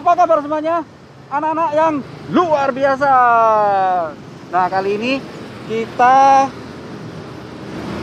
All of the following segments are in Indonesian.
Apa kabar semuanya? Anak-anak yang luar biasa. Nah, kali ini kita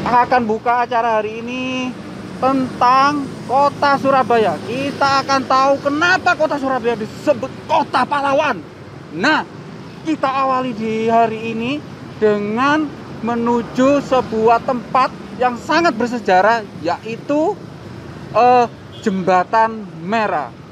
akan buka acara hari ini tentang kota Surabaya. Kita akan tahu kenapa kota Surabaya disebut kota pahlawan. Nah, kita awali di hari ini dengan menuju sebuah tempat yang sangat bersejarah yaitu eh, Jembatan Merah.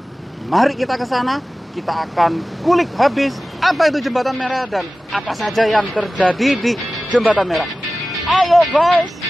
Mari kita ke sana, kita akan kulik habis apa itu Jembatan Merah dan apa saja yang terjadi di Jembatan Merah. Ayo guys!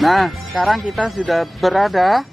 Nah, sekarang kita sudah berada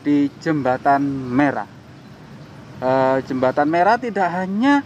di Jembatan Merah. Eh, Jembatan Merah tidak hanya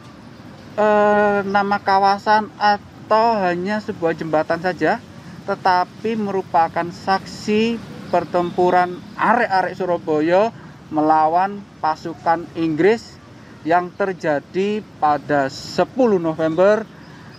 eh, nama kawasan atau hanya sebuah jembatan saja, tetapi merupakan saksi pertempuran arek-arek Surabaya melawan pasukan Inggris yang terjadi pada 10 November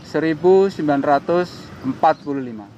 1945.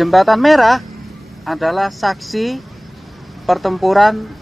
Jembatan Merah adalah saksi pertempuran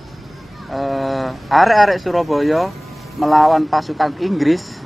eh, arek-arek Surabaya melawan pasukan Inggris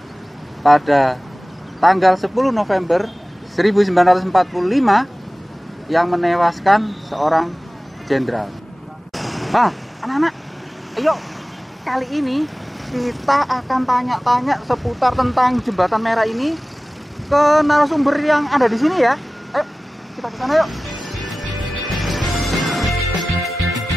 pada tanggal 10 November 1945 yang menewaskan seorang jenderal. Nah, anak-anak, ayo kali ini kita akan tanya-tanya seputar tentang Jembatan Merah ini ke narasumber yang ada di sini ya. Kita ke sana yuk.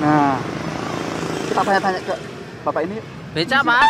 Nah, kita tanya-tanya ke bapak ini. Beca pak?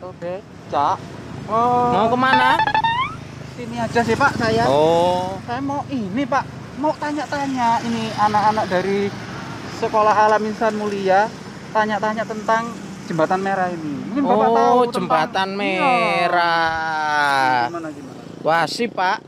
Oh, becak. Oh, Mau ke mana? sini aja sih pak saya. Oh, Saya mau ini pak, mau tanya-tanya ini anak-anak dari sekolah Alam Insan Mulia tanya-tanya tentang jembatan merah ini. Mungkin bapak tahu oh tentang- jembatan Iya. merah. Gimana gimana? Wah sih pak,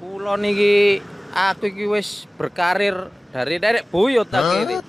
pulau niki aku iki wis berkarir dari derek buyut akhirnya.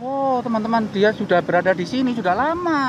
Oh teman-teman dia sudah berada di sini sudah lama.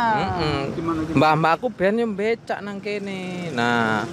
Gimana gimana? Mbah mbahku ben yang becak nang kene. Nah,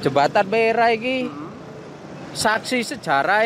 jembatan merah iki Hmm. saksi sejarah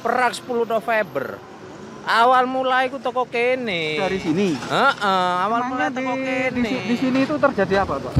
perang 10 November. Awal mulai ku toko kene. Dari sini. Heeh, awal mulai Emangnya toko di, kene. di, di sini itu terjadi apa pak?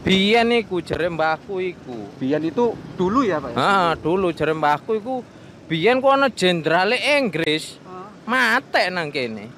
Biyen iku jere mbahku iku. Bian itu dulu ya pak? Heeh, dulu jere mbahku iku biyen ku ana jenderale Inggris Ah. mate nang kene.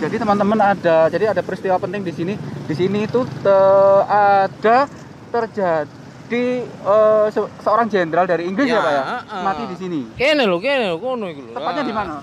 Jadi teman-teman ada jadi ada peristiwa penting di sini. Di sini itu te- ada terjadi eh, se- seorang jenderal dari Inggris ya, Ya, Pak ya? Mati di sini. Kene lho, kene lho, kono iku lho. Tepatnya Ah. di mana?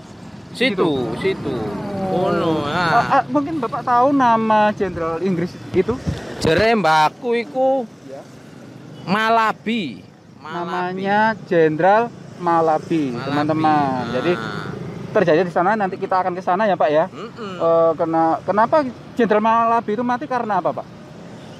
Situ, situ. Kono. Eh, Ah. eh, mungkin Bapak tahu nama jenderal Inggris itu? Jere mbahku iku Ya. Malabi. Malabi. Namanya Jenderal Malabi, teman-teman. Ah. Jadi terjadi di sana nanti kita akan ke sana ya, Pak ya. Eh, kena kenapa Jenderal Malabi itu mati karena apa, Pak?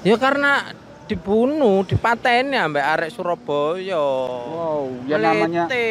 Ya karena dibunuh, dipateni ambek arek Surabaya. Wow, ya namanya Melete.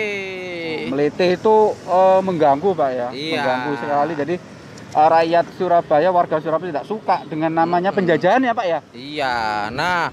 Melete itu eh, mengganggu pak ya, Iya. mengganggu sekali. Jadi rakyat Surabaya, warga Surabaya tidak suka dengan namanya penjajahan ya pak ya. Iya, nah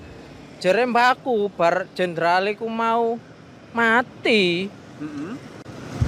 jere mbahku bar jenderal iku mau mati,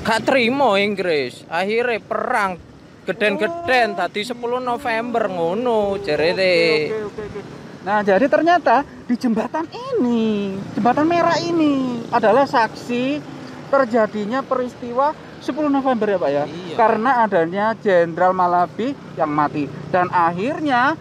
gak terima Inggris. Akhirnya perang geden-geden tadi 10 November ngono jere deh. Oke, oke, oke. Nah jadi ternyata di jembatan ini, jembatan merah ini adalah saksi terjadinya peristiwa 10 November ya pak ya. Iya. Karena adanya Jenderal Malabi yang mati dan akhirnya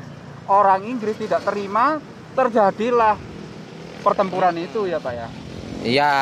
orang Inggris tidak terima terjadilah pertempuran itu ya pak ya. Iya.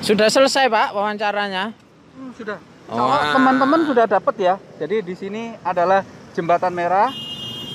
Sudah selesai Pak wawancaranya? Hmm, sudah. Kalau teman-teman sudah dapat ya. Jadi di sini adalah jembatan merah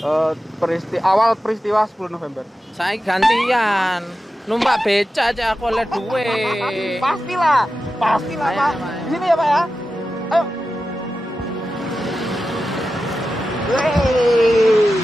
eh, peristi awal peristiwa 10 November. Saya gantian. Numpak beca aja aku oleh duwe. Pastilah, pastilah Ayo, Pak. ayo. Di sini ya Pak ya. Ayo. Wey.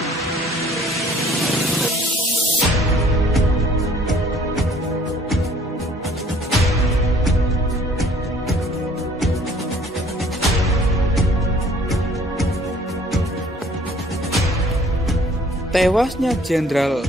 Tewasnya Jenderal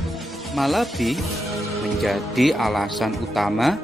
Malabi menjadi alasan utama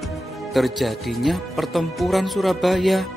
terjadinya pertempuran Surabaya.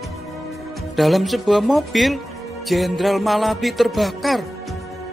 Dalam sebuah mobil, Jenderal Malabi terbakar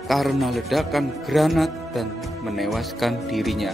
karena ledakan granat dan menewaskan dirinya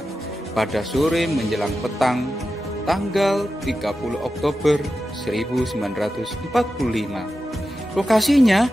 pada sore menjelang petang tanggal 30 Oktober 1945. Lokasinya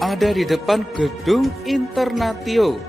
ada di depan gedung Internatio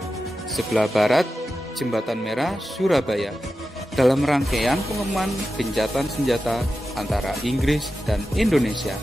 sebelah barat Jembatan Merah Surabaya dalam rangkaian pengumuman gencatan senjata antara Inggris dan Indonesia.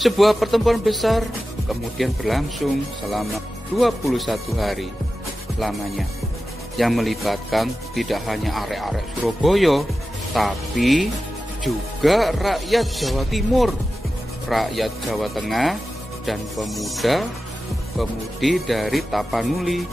Sebuah pertempuran besar kemudian berlangsung selama 21 hari lamanya yang melibatkan tidak hanya arek-arek Surabaya tapi juga rakyat Jawa Timur, rakyat Jawa Tengah dan pemuda pemudi dari Tapanuli,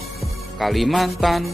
Kalimantan,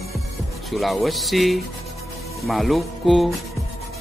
Sulawesi, Maluku,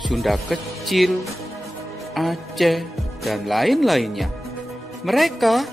Sunda Kecil, Aceh, dan lain-lainnya. Mereka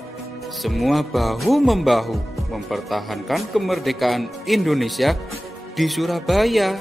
semua bahu-membahu mempertahankan kemerdekaan Indonesia di Surabaya.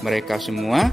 Mereka semua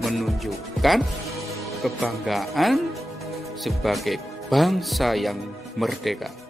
menunjukkan kebanggaan sebagai bangsa yang merdeka.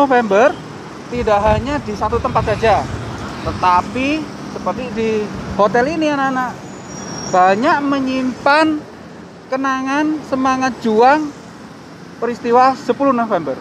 November tidak hanya di satu tempat saja, tetapi seperti di hotel ini anak-anak banyak menyimpan kenangan semangat juang peristiwa 10 November.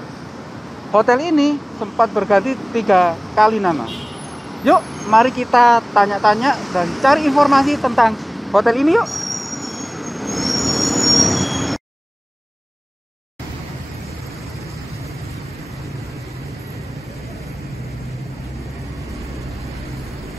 Hotel ini sempat berganti tiga kali nama. Yuk, mari kita tanya-tanya dan cari informasi tentang hotel ini yuk.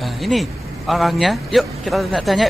Nah, ini orangnya. Yuk, kita tanya-tanya.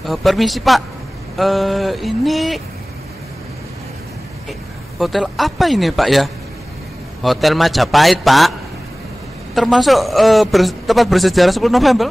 Eh, permisi, Pak. Eh, ini hotel apa ini, Pak ya? Hotel Majapahit, Pak. Termasuk eh, ber- tempat bersejarah 10 November?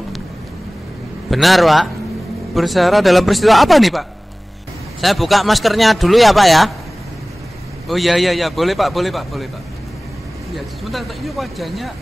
Benar, Pak. Bersejarah dalam peristiwa apa nih, Pak? Saya buka maskernya dulu ya, Pak ya. Oh iya iya iya, boleh Pak, boleh Pak, boleh Pak. Ya, sebentar, ini wajahnya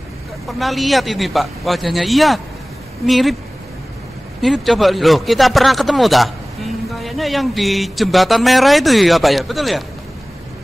pernah lihat ini, Pak. Wajahnya iya, mirip mirip coba lihat. Loh, kita pernah ketemu dah. Hmm, kayaknya yang di jembatan merah itu ya, Pak ya? Betul ya?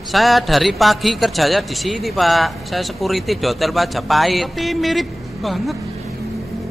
Saya dari pagi kerjanya di sini, Pak. Saya security di Hotel Majapahit. Tapi mirip banget.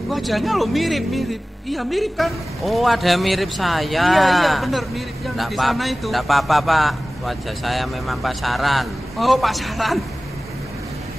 Wajahnya lo mirip, mirip. Iya, mirip kan? Oh, ada yang mirip saya. Iya, iya, bener mirip yang Nggak di sana itu. nggak apa-apa, Pak. Wajah saya memang pasaran. Oh, pasaran.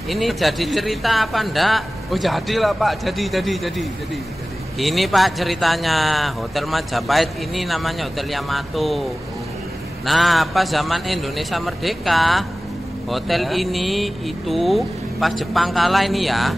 Ini jadi cerita apa ndak? Oh, jadilah, Pak. Jadi, jadi, jadi, jadi, Gini Pak ceritanya, Hotel Majapahit ini namanya Hotel Yamato. Nah, pas zaman Indonesia merdeka, hotel Ya. ini itu pas Jepang kalah ini ya.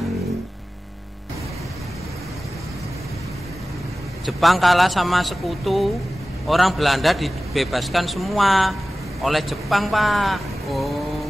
Jepang kalah sama sekutu, orang Belanda dibebaskan semua oleh Jepang, Pak. Oh.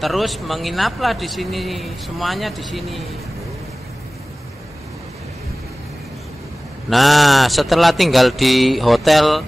Terus menginaplah di sini, semuanya di sini. Nah, setelah tinggal di hotel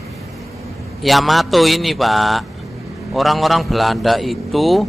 Yamato ini, Pak, orang-orang Belanda itu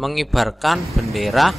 mengibarkan bendera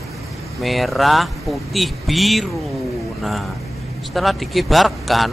merah, putih, biru. Nah, setelah dikibarkan,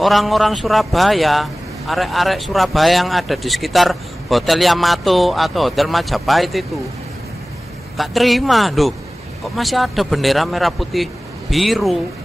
orang-orang Surabaya, arek-arek Surabaya yang ada di sekitar Hotel Yamato atau Hotel Majapahit itu. Tak terima, duh. Kok masih ada bendera merah putih biru?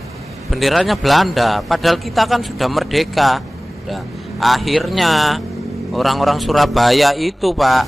Benderanya Belanda, padahal kita kan sudah merdeka. Nah, akhirnya orang-orang Surabaya itu, Pak,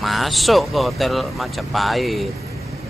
masuk ke Hotel Majapahit.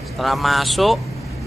Setelah masuk,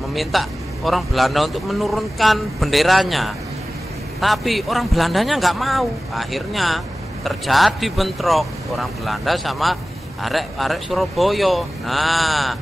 meminta orang Belanda untuk menurunkan benderanya. Tapi orang Belandanya nggak mau. Akhirnya terjadi bentrok orang Belanda sama arek-arek Surabaya. Nah,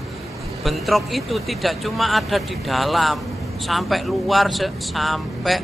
bentrok itu tidak cuma ada di dalam, sampai luar sampai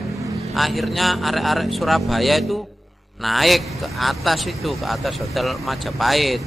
akhirnya arek-arek Surabaya itu naik ke atas itu, ke atas Hotel Majapahit.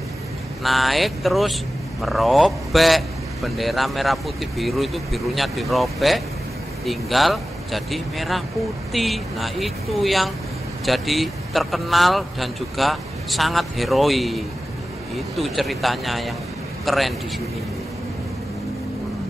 Naik terus merobek bendera merah putih biru itu birunya dirobek tinggal jadi merah putih. Nah, itu yang jadi terkenal dan juga sangat heroik. Itu ceritanya yang keren di sini.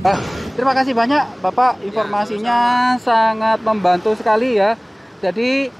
Ah, terima kasih banyak Bapak, informasinya ya, sangat membantu sekali ya. Jadi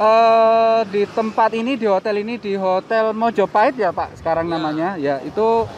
eh, di tempat ini di hotel ini di Hotel Mojopahit ya Pak sekarang ya. namanya ya itu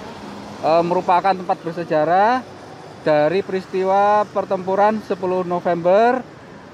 eh, merupakan tempat bersejarah dari peristiwa pertempuran 10 November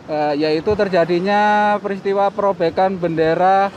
uh, yaitu terjadinya peristiwa perobekan bendera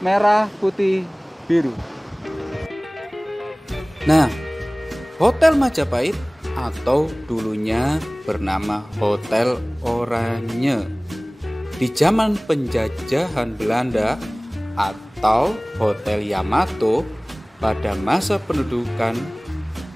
merah putih biru. Nah, Hotel Majapahit atau dulunya bernama Hotel Oranye di zaman penjajahan Belanda atau Hotel Yamato pada masa pendudukan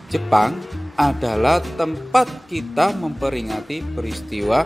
Jepang adalah tempat kita memperingati peristiwa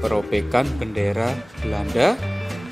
perobekan bendera Belanda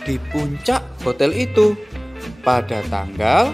di puncak hotel itu pada tanggal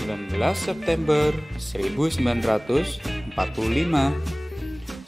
19 September 1945.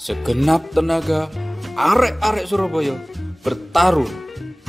Segenap tenaga arek-arek Surabaya bertaruh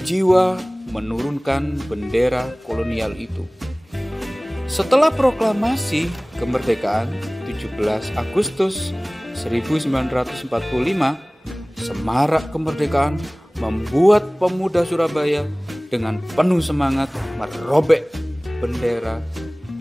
jiwa menurunkan bendera kolonial itu. Setelah proklamasi kemerdekaan 17 Agustus 1945, Semarak kemerdekaan membuat pemuda Surabaya dengan penuh semangat merobek bendera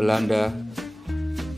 Belanda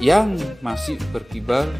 yang masih berkibar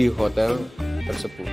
di hotel tersebut.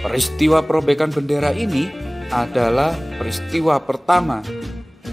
Peristiwa perobekan bendera ini adalah peristiwa pertama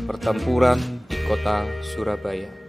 pertempuran di kota Surabaya.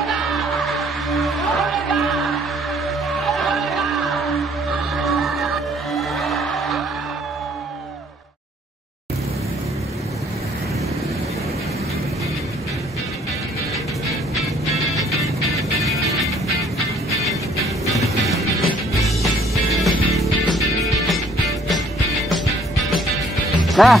Nah,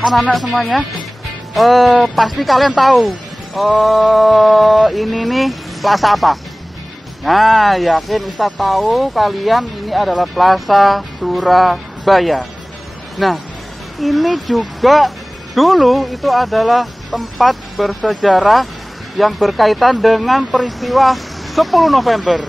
anak-anak semuanya, uh, pasti kalian tahu uh, ini nih plaza apa? Nah, yakin Ustaz tahu kalian ini adalah Plaza Surabaya. Nah, ini juga dulu itu adalah tempat bersejarah yang berkaitan dengan peristiwa 10 November.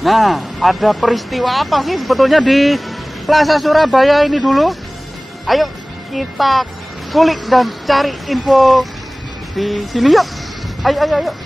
Nah, ada peristiwa apa sih sebetulnya di Plaza Surabaya ini dulu? Ayo kita kulik dan cari info di sini yuk. Ayo ayo ayo.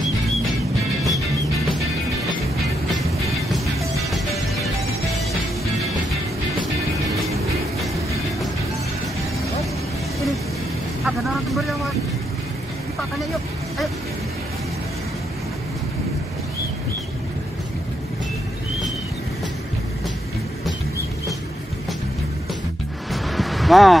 Nah,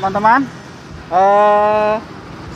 teman-teman, eh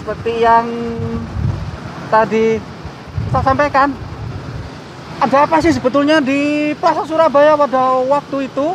seperti yang tadi saya sampaikan, ada apa sih sebetulnya di Plaza Surabaya pada waktu itu?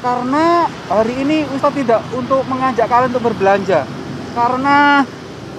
Karena hari ini Ustadz tidak untuk mengajak kalian untuk berbelanja, karena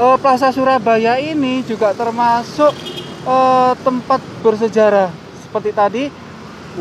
eh, Plaza Surabaya ini juga termasuk eh, tempat bersejarah. Seperti tadi,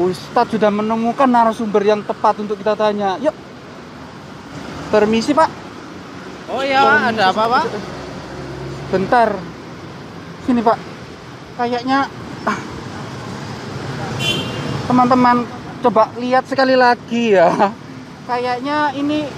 Ustadz sudah menemukan narasumber yang tepat untuk kita tanya. Yuk, permisi Pak. Oh iya, ada apa pak? Bentar. Sini Pak. Kayaknya ah, teman-teman coba lihat sekali lagi ya. Kayaknya ini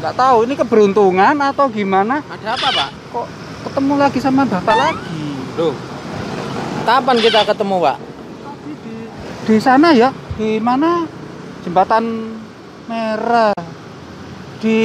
nggak tahu ini keberuntungan atau gimana. Ada apa pak? Kok ketemu lagi sama bapak lagi? Loh, kapan kita ketemu pak? Di, di sana ya. Di mana? Jembatan Merah. Di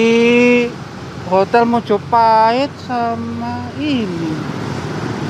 Hotel Mojopahit sama ini.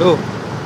Loh,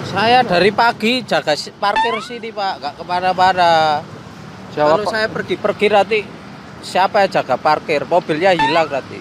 saya dari pagi jaga parkir sini pak, nggak ke mana-mana. Kalau saya pergi-pergi nanti siapa yang jaga parkir? Mobilnya hilang nanti.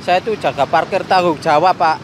Saya itu jaga parkir tanggung jawab pak,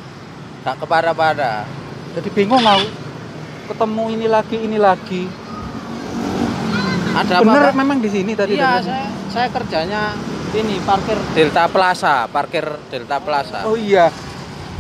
nggak ke mana-mana. Jadi bingung aku. Ketemu ini lagi, ini lagi. Ada apa? Bener Pak? memang di sini tadi. Iya, saya saya kerjanya ini parkir Delta Plaza, parkir Delta Plaza. Oh iya.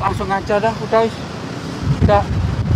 Langsung aja dah, udah. Udah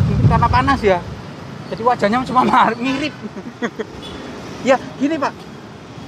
mungkin karena panas ya. Jadi wajahnya cuma mirip. ya, gini, Pak.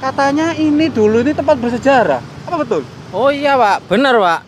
Katanya ini dulu ini tempat bersejarah. Apa betul? Oh iya pak, bener pak.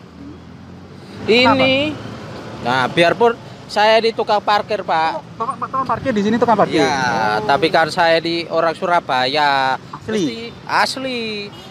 Ini, nah biarpun saya di tukang parkir pak. Oh, Bapak, Pak tukang parkir di sini tukang parkir. Ya, Oh. tapi kan saya di orang Surabaya. Asli? Mesti, asli.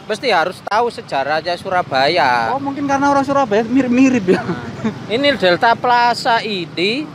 Mesti harus tahu sejarahnya Surabaya. Oh, mungkin karena orang Surabaya mirip-mirip ya. Ini Delta Plaza ini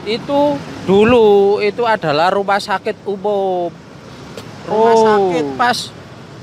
itu dulu itu adalah rumah sakit umum. Rumah Oh. sakit pas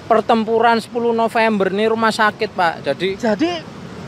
pertempuran 10 November ini rumah sakit, Pak. Jadi Jadi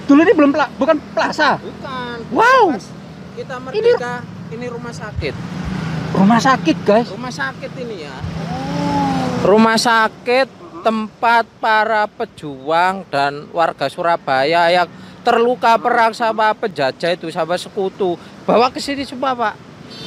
dulu ini belum pla- bukan plaza. bukan. Wow. Pas kita merdeka ini rumah sakit. Rumah sakit, guys. Rumah sakit ini ya. Rumah sakit tempat para pejuang dan warga Surabaya yang terluka perang sama penjajah itu sama sekutu bawa ke sini semua pak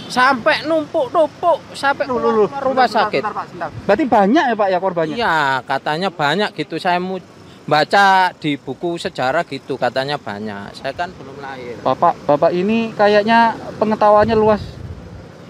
sampai numpuk-numpuk sampai loh. rumah sakit bentar, Pak, bentar. Berarti banyak ya, Pak ya korbannya? iya katanya banyak gitu saya mau baca di buku sejarah gitu katanya banyak saya kan belum lahir Bapak, Bapak ini kayaknya pengetahuannya luas.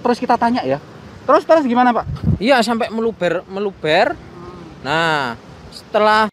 Terus kita tanya ya. Terus terus gimana, Pak? iya sampai meluber meluber nah setelah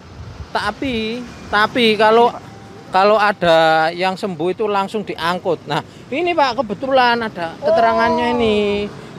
tapi tapi kalau kalau ada yang sembuh itu langsung diangkut. Nah, ini Pak kebetulan ada keterangannya ini.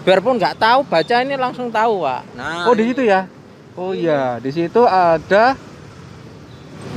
Biarpun nggak tahu baca ini langsung tahu Pak. Nah, Oh, di situ ya. Oh iya, di situ ada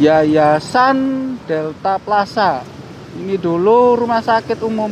Yayasan Delta Plaza. Ini dulu rumah sakit umum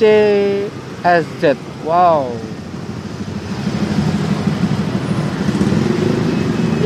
CSZ. Wow.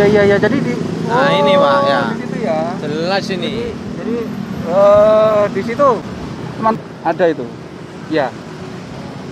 Ya ya ya, jadi di Nah, ini, Pak, ya. Di situ ya. jelas Jadi, ini. jadi eh, di situ teman ada itu. Ya.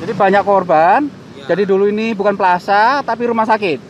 Jadi banyak korban. Ya. Jadi dulu ini bukan plaza tapi rumah sakit.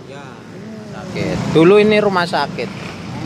Sakit. Dulu ini rumah sakit.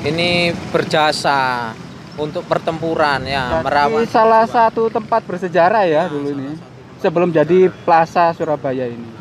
Ini berjasa untuk pertempuran ya, Jadi merawat salah satu tempat bersejarah ya dulu ini. Sebelum jadi plaza Surabaya ini.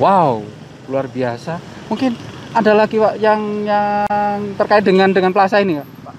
Wow, luar biasa. Mungkin ada lagi Pak yang yang terkait dengan dengan plaza ini Pak.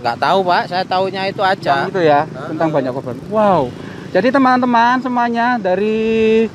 nggak tahu Pak, saya tahunya itu aja. Yang itu ya tentang banyak korban. Wow. Jadi teman-teman semuanya dari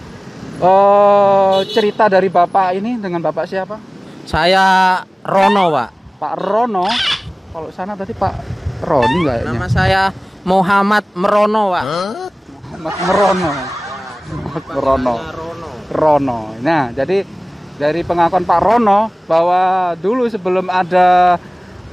eh, cerita dari Bapak ini dengan Bapak siapa? Saya Rono Pak. Pak Rono. Kalau sana tadi Pak Roni kayaknya. Nama saya Muhammad Merono Pak. Mas Merono. Mas Merono. Rono. Rono. Nah, jadi dari pengakuan Pak Rono bahwa dulu sebelum ada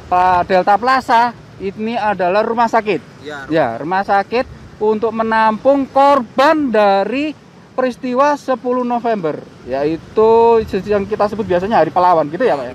Pak Delta Plaza ini adalah rumah sakit. Ya, Ya, rumah sakit untuk menampung korban dari peristiwa 10 November, yaitu yang kita sebut biasanya Hari Pahlawan, gitu ya, Pak ya.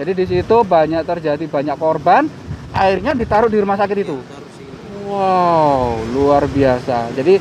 Jadi di situ banyak terjadi banyak korban, akhirnya ditaruh di rumah sakit itu. Sini. Wow, luar biasa. Jadi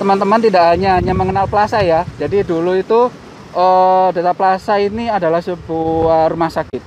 teman-teman tidak hanya hanya mengenal plaza ya. Jadi dulu itu eh, Desa Plaza ini adalah sebuah rumah sakit.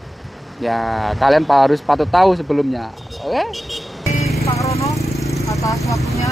Ya, kalian harus patut tahu sebelumnya. Oke? Pak Rono atas waktunya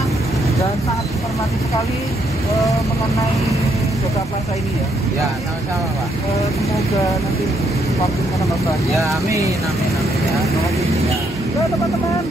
dan sangat informatif sekali eh, mengenai Desa Plaza ini ya. Ya, sama-sama, Pak. Eh, semoga nanti waktu menambah banyak. Ya, amin, amin, amin ya. Ya. Ya teman-teman,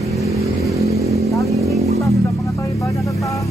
kali ini kita sudah mengetahui banyak tentang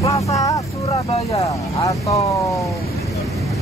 Plaza Surabaya atau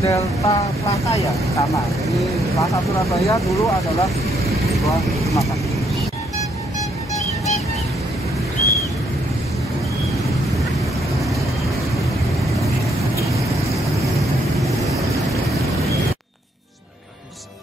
Delta Plaza ya sama. Jadi Plaza Surabaya dulu adalah sebuah rumah sakit.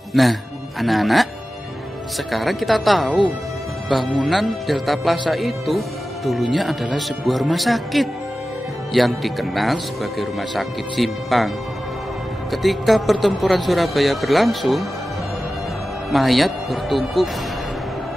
Nah, anak-anak, sekarang kita tahu bangunan Delta Plaza itu dulunya adalah sebuah rumah sakit yang dikenal sebagai rumah sakit Simpang. Ketika pertempuran Surabaya berlangsung, mayat bertumpuk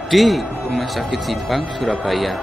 di rumah sakit Simpang Surabaya.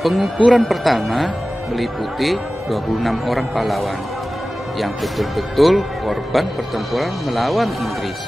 Penguburan pertama meliputi 26 orang pahlawan yang betul-betul korban pertempuran melawan Inggris.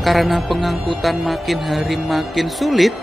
Karena pengangkutan makin hari makin sulit,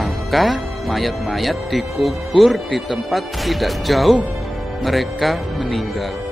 maka mayat-mayat dikubur di tempat tidak jauh mereka meninggal.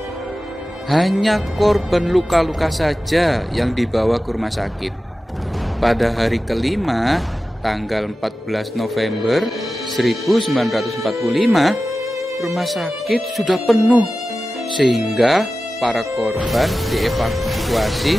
Hanya korban luka-luka saja yang dibawa ke rumah sakit. Pada hari kelima, tanggal 14 November 1945, rumah sakit sudah penuh sehingga para korban dievakuasi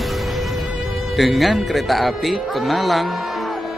dengan kereta api ke Malang,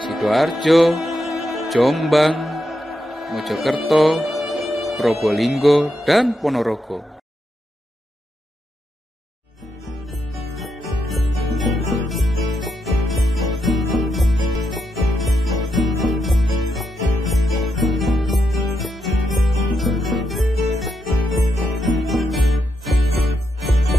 Sidoarjo, Jombang, Mojokerto, Probolinggo, dan Ponorogo.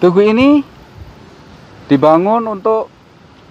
Tugu ini dibangun untuk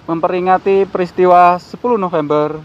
memperingati peristiwa 10 November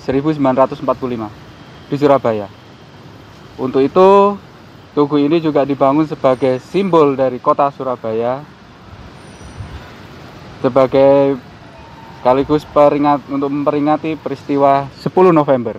1945 di Surabaya. Untuk itu, tugu ini juga dibangun sebagai simbol dari kota Surabaya sebagai sekaligus peringat untuk memperingati peristiwa 10 November.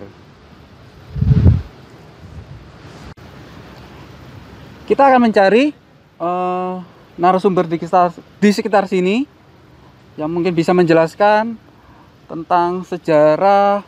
Kita akan mencari eh, narasumber di sekitar, di sekitar sini yang mungkin bisa menjelaskan tentang sejarah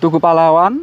Tugu Pahlawan.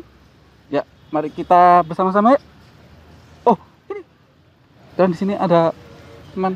Ya, mari kita bersama-sama. yuk. Oh, ini. Dan di sini ada teman.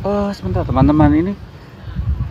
Oh, sebentar teman-teman ini.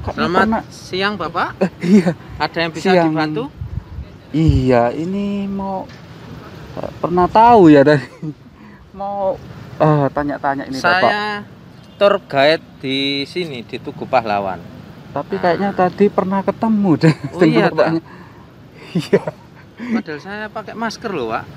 kami Selamat pernah- siang, Bapak. Eh, iya, Ada yang bisa Siang. dibantu? iya. Ini mau pernah tahu ya dari mau eh, tanya-tanya ini Bapak. Saya tour guide di sini di Tugu Pahlawan. Tapi kayaknya tadi pernah ketemu deh. Oh iya. Iya. Padahal saya pakai masker loh, Pak.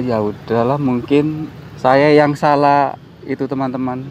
Ya udahlah, mungkin saya yang salah itu teman-teman.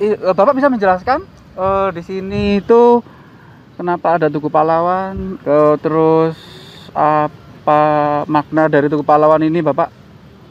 Eh, Bapak bisa menjelaskan eh, di sini itu kenapa ada Tugu Pahlawan? Eh, terus apa makna dari Tugu Pahlawan ini, Bapak?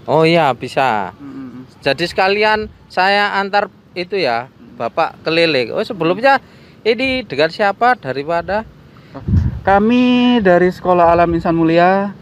Oh iya, bisa. Mm-mm. Jadi sekalian saya antar itu ya, Bapak keliling. Oh, sebelumnya ini dengan siapa daripada? Kami dari Sekolah Alam Insan Mulia.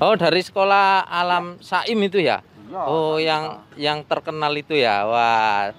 Oh, dari sekolah Alam Saim itu ya. Ya, Oh, yang yang terkenal itu ya. Wah.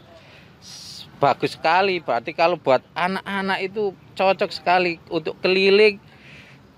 Bagus sekali. Berarti kalau buat anak-anak itu cocok sekali untuk keliling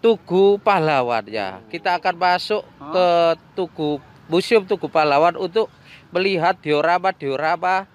Tugu Pahlawan ya. Kita akan masuk ke Tugu Museum Tugu Pahlawan untuk melihat diorama-diorama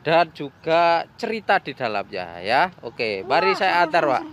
dan juga cerita di dalamnya ya. Oke, mari saya antar, Pak.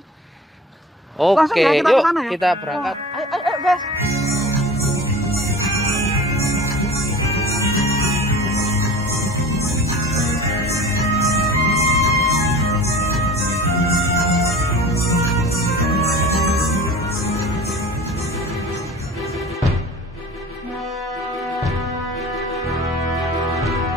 Oke, ya, kita yuk ya? kita berangkat. Ayo, ayo, ayo, guys.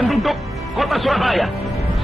Penduduk kota Surabaya.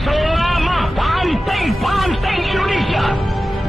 Selama banteng-banteng Indonesia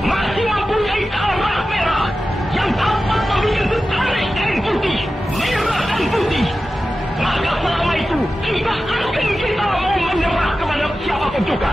masih mempunyai darah merah yang dapat membikin setarik kain putih, merah dan putih, maka selama itu tidak akan kita mau menyerah kepada siapa pun juga.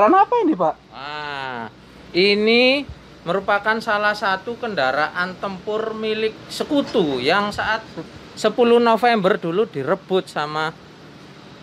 Kendaraan apa ini Pak? Ah, ini merupakan salah satu kendaraan tempur milik sekutu yang saat 10 November dulu direbut sama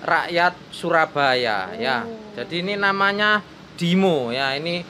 rakyat Surabaya ya. Jadi ini namanya Dimo ya. Ini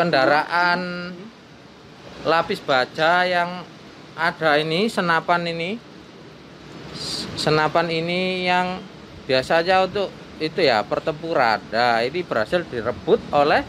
kendaraan lapis baja yang ada ini senapan ini senapan ini yang biasanya untuk itu ya pertempuran. Nah, ini berhasil direbut oleh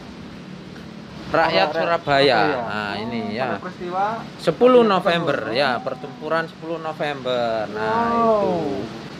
rakyat Surabaya. Surabaya. Nah, Oh, ini ya. Peristiwa 10 November ya, pertempuran 10 November. Nah, wow, itu.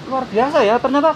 luar biasa ya ternyata.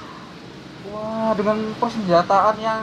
Wah, dengan persenjataan yang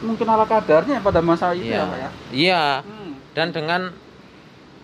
mungkin ala kadarnya pada masa itu Iya. ya Pak ya. Iya. Hmm. Dan dengan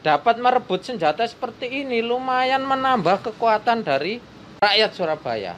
dapat merebut senjata seperti ini lumayan menambah kekuatan dari rakyat Surabaya.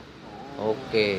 Oke.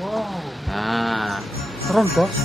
Wow, Nah, keren guys.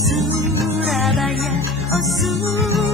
Surabaya, oh Surabaya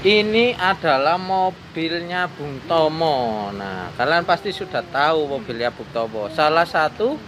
Ini adalah mobilnya Bung Tomo. Nah, kalian pasti sudah tahu mobilnya Bung Tomo. Salah satu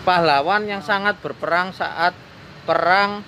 pahlawan yang sangat berperang saat perang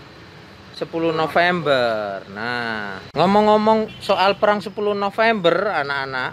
10 November. Nah, ngomong-ngomong soal perang 10 November, anak-anak,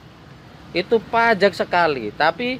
itu pajak sekali. Tapi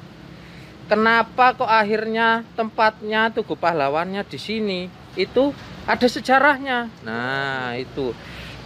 kenapa kok akhirnya tempatnya Tugu Pahlawannya di sini? Itu ada sejarahnya. Nah, itu.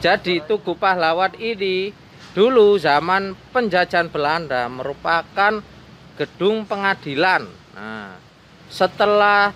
Jadi Tugu Pahlawan ini dulu zaman penjajahan Belanda merupakan gedung pengadilan. Nah, setelah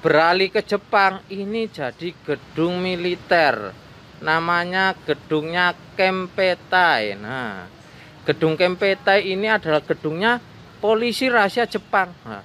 beralih ke Jepang ini jadi gedung militer. Namanya gedungnya Kempetai. Nah, gedung Kempetai ini adalah gedungnya polisi rahasia Jepang. Nah,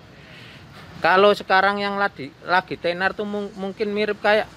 kalau sekarang yang lagi lagi tenar tuh mung- mungkin mirip kayak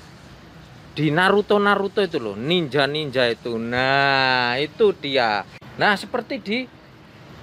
di Naruto Naruto itu loh, ninja ninja itu. Nah, itu dia. Nah, seperti di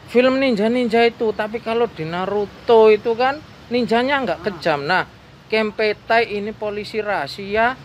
film ninja ninja itu, tapi kalau di Naruto itu kan ninjanya nggak kejam. Nah, Kempetai ini polisi rahasia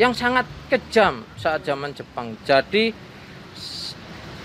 yang sangat kejam saat zaman Jepang. Jadi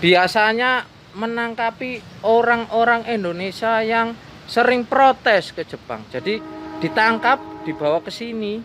biasanya menangkapi orang-orang Indonesia yang sering protes ke Jepang. Jadi ditangkap, dibawa ke sini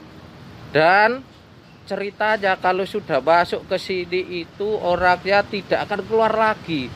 dan cerita aja kalau sudah masuk ke sini itu orangnya tidak akan keluar lagi.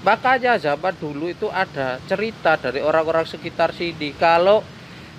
Makanya zaman dulu itu ada cerita dari orang-orang sekitar sini kalau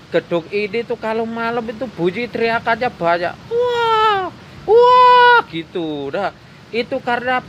gedung ini tuh kalau malam itu bunyi teriakannya banyak. Wah, wah gitu. Nah, itu karena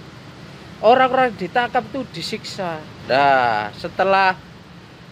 orang-orang ditangkap tuh disiksa. Nah, setelah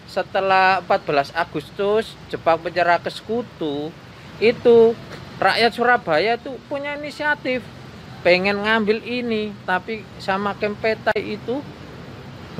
setelah 14 Agustus Jepang menyerah ke sekutu, itu rakyat Surabaya tuh punya inisiatif pengen ngambil ini, tapi sama Kempetai itu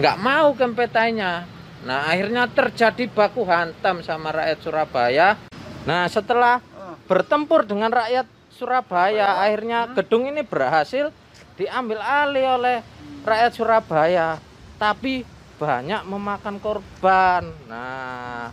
nggak mau Kempetainya. Nah, akhirnya terjadi baku hantam sama rakyat Surabaya. Nah, setelah bertempur dengan rakyat Surabaya, akhirnya gedung ini berhasil diambil alih oleh rakyat Surabaya. Tapi banyak memakan korban. Nah,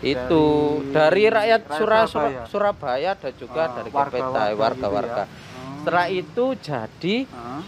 itu dari, rakyat rakyat Sura- Surabaya. Surabaya. Ada juga Ah, dari warga-warga gitu warga-warga. ya. Oh. Setelah itu jadi Heeh.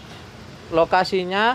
lokasinya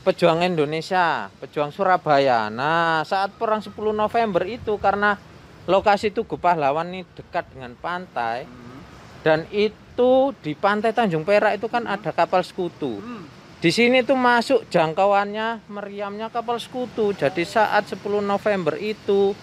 Pejuang Indonesia, Pejuang Surabaya. Nah, saat perang 10 November itu karena lokasi Tugu Pahlawan ini dekat dengan pantai Hmm. dan itu di pantai Tanjung Perak itu kan ada kapal sekutu. Hmm. Di sini tuh masuk jangkauannya meriamnya kapal sekutu. Jadi saat 10 November itu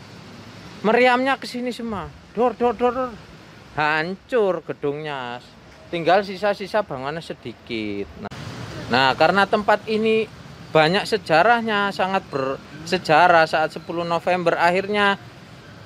meriamnya ke sini semua. Dor dor dor. dor. Hancur gedungnya. Tinggal sisa-sisa bangunan sedikit. Nah, nah, karena tempat ini banyak sejarahnya, sangat bersejarah saat 10 November akhirnya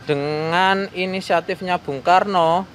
dengan inisiatifnya Bung Karno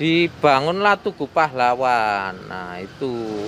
dibangunlah Tugu Pahlawan. Nah, itu.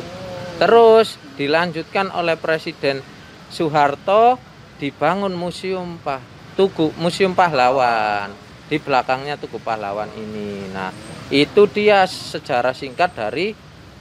Terus dilanjutkan oleh Presiden Soeharto dibangun museum Pak Tugu Museum Pahlawan. Di belakangnya Tugu Pahlawan ini. Nah, itu dia sejarah singkat dari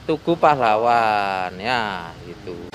Tugu Pahlawan ya, itu.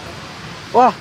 Wah,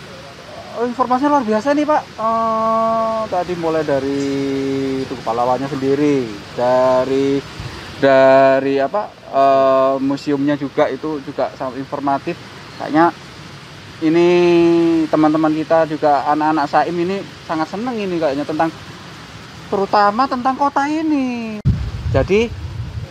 informasinya luar biasa nih Pak. Eh, tadi mulai dari Tugu Pahlawannya sendiri, dari dari apa eh, museumnya juga itu juga sangat informatif. Kayaknya ini teman-teman kita juga anak-anak Saim ini sangat seneng ini kayaknya tentang terutama tentang kota ini. Jadi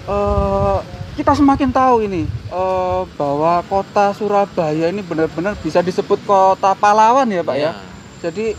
eh, kita semakin tahu ini eh, bahwa kota Surabaya ini benar-benar bisa disebut kota pahlawan ya Pak ya. Jadi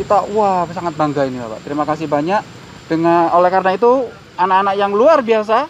kita wah sangat bangga ini Pak. Terima kasih banyak dengan oleh karena itu anak-anak yang luar biasa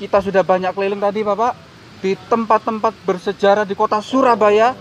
kita sudah banyak keliling tadi Bapak di tempat-tempat bersejarah di kota Surabaya.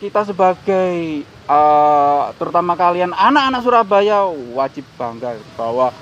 Kita sebagai eh, terutama kalian anak-anak Surabaya wajib bangga bahwa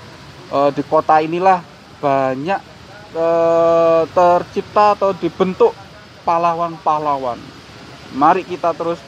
eh, di kota inilah banyak eh, tercipta atau dibentuk pahlawan-pahlawan. Mari kita terus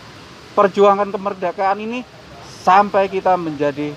perjuangkan kemerdekaan ini sampai kita menjadi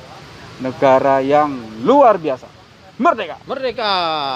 negara yang luar biasa. Merdeka. Merdeka.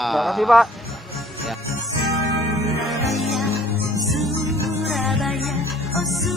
Terima kasih Pak. Surabaya, Lokasi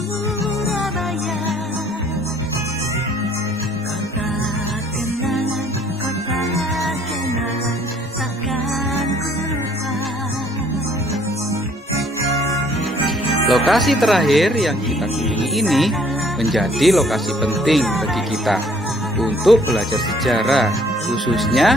terakhir yang kita kunjungi ini menjadi lokasi penting bagi kita untuk belajar sejarah, khususnya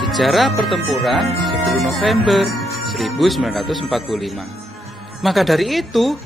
sejarah pertempuran 10 November 1945. Maka dari itu,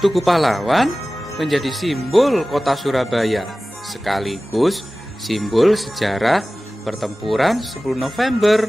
Tugu Pahlawan menjadi simbol kota Surabaya, sekaligus simbol sejarah pertempuran 10 November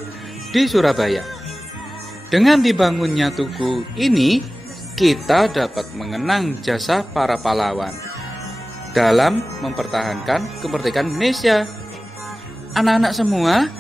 di Surabaya. Dengan dibangunnya tugu ini, kita dapat mengenang jasa para pahlawan dalam mempertahankan kemerdekaan Indonesia. Anak-anak semua,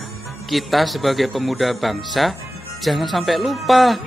kita sebagai pemuda bangsa jangan sampai lupa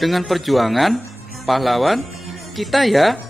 dengan perjuangan pahlawan kita ya.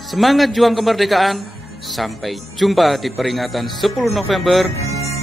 Semangat juang kemerdekaan. Sampai jumpa di peringatan 10 November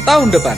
tahun depan.